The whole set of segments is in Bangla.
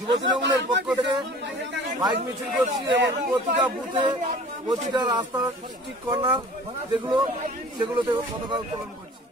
যুব তৃণমূলের পক্ষ থেকে বাইক মিছিল করছি এবং প্রতিটা বুথে প্রতিটা রাস্তা ঠিক কর্নার যেগুলো সেগুলোতে পতাকা উত্তোলন করছি।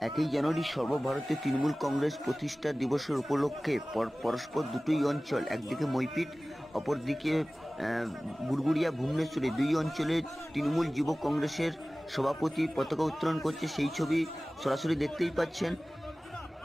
একই জানুয়ারি সর্বভারতীয় তৃণমূল কংগ্রেস প্রতিষ্ঠা দিবসের উপলক্ষে পর- পরস্পর দুটোই অঞ্চল একদিকে মৈপিট অপরদিকে আহ, গুড়গুড়িয়া ভুবনেশ্বরে। দুই অঞ্চলের তৃণমূল যুব কংগ্রেসের সভাপতি পতাকা উত্তোলন করছে। সেই ছবি সরাসরি দেখতেই পাচ্ছেন।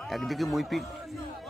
একদিকে মৈপিট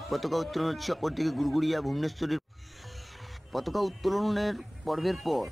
পতাকা উত্তোলন হচ্ছে, অপরদিকে গুড়গুড়িয়া ভুবনেশ্বরের পতাকা উত্তোলনের পর্বের পর।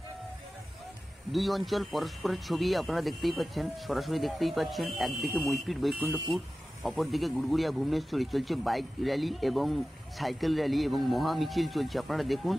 দুই অঞ্চল পরস্পরের ছবি আপনারা দেখতেই পাচ্ছেন, সরাসরি দেখতেই পাচ্ছেন। একদিকে মৈপিট বৈকুণ্ঠপুর, অপরদিকে গুড়গুড়িয়া ভুবনেশ্বরী। চলছে বাইক র্যালি এবং সাইকেল র্যালি এবং মহা মিছিল চলছে। আপনারা দেখুন,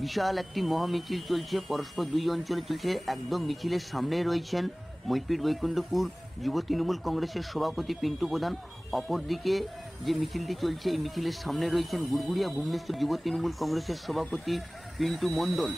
বিশাল একটি মহা মিছিল চলছে। পরস্পর দুই অঞ্চলে চলছে। একদম মিছিলের সামনে রয়েছেন মৈপিট বৈকুণ্ঠপুর। যুব তৃণমূল কংগ্রেসের সভাপতি পিন্টু প্রধান অপরদিকে যে মিছিলটি চলছে এই মিছিলের সামনে রয়েছেন গুড়গুড়িয়া ভুবনেশ্বর যুব তৃণমূল কংগ্রেসের সভাপতি পিন্টু মণ্ডল।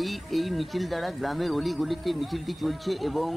এই এই মিছিল দ্বারা গ্রামের অলি গলিতে মিছিলটি চলছে এবং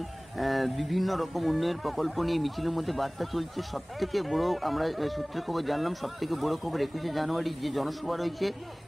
বিভিন্ন রকম উন্নয়ন প্রকল্প নিয়ে মিছিলের মধ্যে বার্তা চলছে। সব থেকে বড় আমরা সূত্রের খবর জানলাম সব থেকে বড় খবর একুশে জানুয়ারি যে জনসভা রয়েছে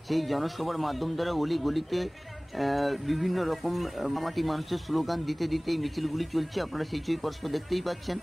সেই জনসভার মাধ্যম দ্বারা অলি গলিতে আহ, বিভিন্ন রকম মামাটি মানুষের স্লোগান দিতে দিতে এই মিছিলগুলি চলছে। আপনারা সেই ছবি পরস্পর দেখতেই পাচ্ছেন।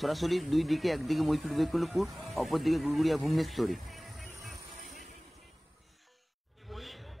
সরাসরি দুই দিকে, একদিকে মৈপুর বৈকুণ্ঠপুর, অপরদিকে গুড়গুড়িয়া ভুবনেশ্বরী।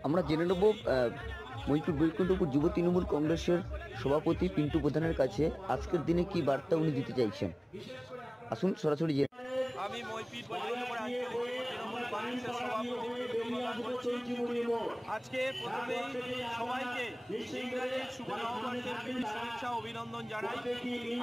আমরা জেনে নেব মৈপুর বৈকুণ্ঠপুর যুব তৃণমূল কংগ্রেসের সভাপতি পিন্টু প্রধানের কাছে আজকের দিনে কি বার্তা উনি দিতে চাইছেন। আসুন সরাসরি আমি করছি আজকে প্রথমেই সবাইকে শুভ নববর্ষের শুভেচ্ছা, অভিনন্দন জানাই।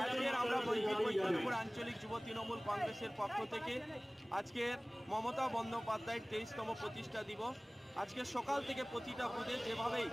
আজকের আমরা মৈপিট বৈকুণ্ঠপুর আঞ্চলিক যুব তৃণমূল কংগ্রেসের পক্ষ থেকে আজকের মমতা বন্দ্যোপাধ্যায়ের তেইশতম প্রতিষ্ঠা দিবস। আজকে সকাল থেকে প্রতিটা বুথে যেভাবেই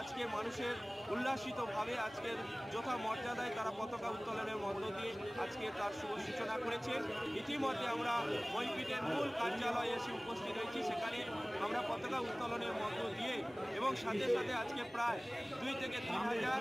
আজকে মানুষের উল্লাসিতভাবে আজকের যথা মর্যাদায় তারা পতাকা উত্তোলনের মধ্য দিয়ে আজকে তার শুভ সূচনা করেছেন ইতিমধ্যে আমরা মৈপিটের মূল কার্যালয়ে এসে উপস্থিত হয়েছি। সেখানে আমরা পতাকা উত্তোলনের মধ্য দিয়ে এবং সাথে সাথে আজকে প্রায় দুই থেকে তিন হাজার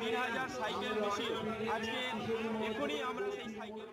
তিন হাজার সাইকেল মিছিল আজকে এখনই আমরা সেই সাইকেল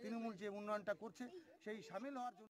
তৃণমূল যে উন্নয়নটা করছে, সেই সামিল হওয়ার জন্য